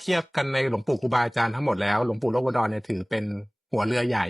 เทียบกันในหลวงปู่ครูบาอาจารย์ทั้งหมดแล้วหลวงปู่โลกอุดรเนี่ยถือเป็นหัวเรือใหญ่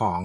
ของ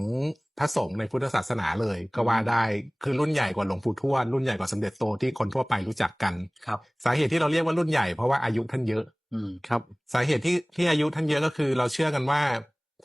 พระสงฆ์ในพุทธศาสนาเลย ก็ว่าได้คือรุ่นใหญ่กว่าหลวงปู่ทวดรุ่นใหญ่กว่าสมเด็จโตที่คนทั่วไปรู้จักกันครับ สาเหตุที่เราเรียกว่ารุ่นใหญ่เพราะว่าอายุท่านเยอะ อืมครับ สาเหตุที่ที่อายุท่านเยอะก็คือ เราเชื่อกันว่า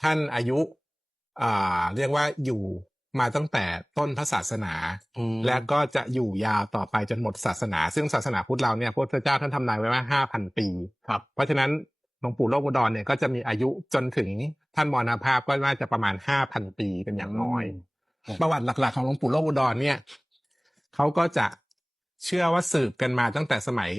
ท่านอายุ อ่า เรียกว่าอยู่ มาตั้งแต่ต้นพระศาสนาอืมและก็จะอยู่ยาวต่อไปจนหมดศาสนา ซึ่งศาสนาพุทธเราเนี่ยพระพุทธเจ้าท่านทำนายไว้ว่าห้าพันปีครับเพราะฉะนั้นหลวงปู่โลกอุดรเนี่ยก็จะมีอายุจนถึงท่านมรณภาพก็น่าจะประมาณห้าพันปีเป็นอย่างน้อยอืมประวัติหลักๆของหลวงปู่โลกอุดรเนี่ยเขาก็จะเชื่อว่าสืบกันมาตั้งแต่สมัย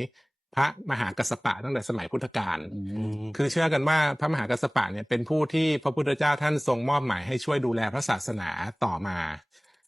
พระมหากัสสปะตั้งแต่สมัยพุทธกาลอือืมมคือเชื่อกันว่าพระมหากัสสปะเนี่ยเป็นผู้ที่พระพุทธเจ้าท่านทรงมอบหมายให้ช่วยดูแลพระศาสนาต่อมา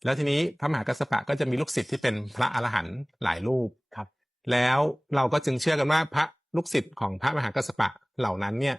แล้วทีนี้พระมหากัสสปะก็จะมีลูกศิษย์ที่เป็นพระอรหันต์หลายรูปครับ แล้วเราก็จึงเชื่อกันว่าพระลูกศิษย์ของพระมหากัสสปะเหล่านั้นเนี่ย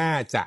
น่าจะ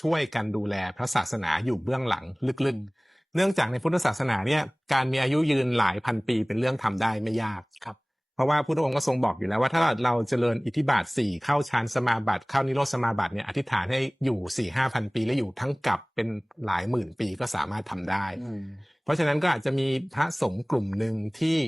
ช่วยกันดูแลพระศาสนาอยู่เบื้องหลังลึกๆ เนื่องจากในพุทธศาสนาเนี่ยการมีอายุยืนหลายพันปีเป็นเรื่องทำได้ไม่ยากครับ เพราะว่าพุทธองค์ก็ทรงบอกอยู่แล้วว่าถ้าเราเจริญอิทธิบาทสี่เข้าฌานสมาบัติเข้านิโรธสมาบัติเนี่ยอธิษฐานให้อยู่สี่ห้าพันปีและอยู่ทั้งกับเป็นหลายหมื่นปีก็สามารถทำได้อืมเพราะฉะนั้นก็อาจจะมีพระสงฆ์กลุ่มหนึ่งที่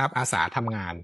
อัพอาสาทำงาน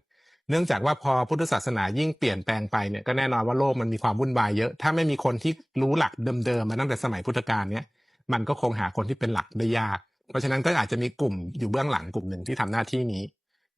เนื่องจากว่าพอพุทธศาสนายิ่งเปลี่ยนแปลงไปเนี่ยก็แน่นอนว่าโลกมันมีความวุ่นวายเยอะ ถ้าไม่มีคนที่รู้หลักเดิมๆมาตั้งแต่สมัยพุทธกาลเนี่ยมันก็คงหาคนที่เป็นหลักได้ยาก เพราะฉะนั้นก็อาจจะมีกลุ่มอยู่เบื้องหลังกลุ่มหนึ่งที่ทำหน้าที่นี้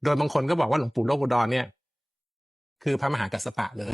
โดยบางคนก็บอกว่าหลวงปู่โลกอุดรเนี่ย คือพระมหากัสสปะเลย